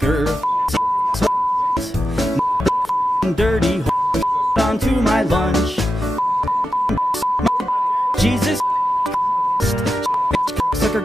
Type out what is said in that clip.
sucker. Dirty onto my lunch. Jesus. Sucker.